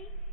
többi,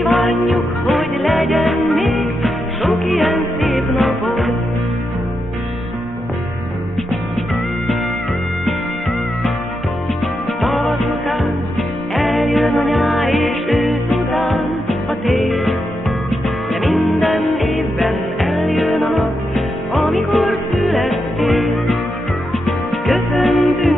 kívánjuk,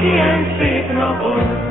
Kívánjuk, hogy